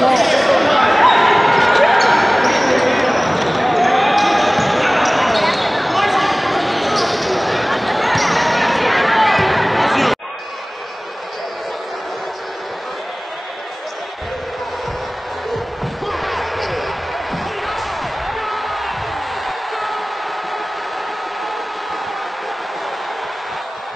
Let's go.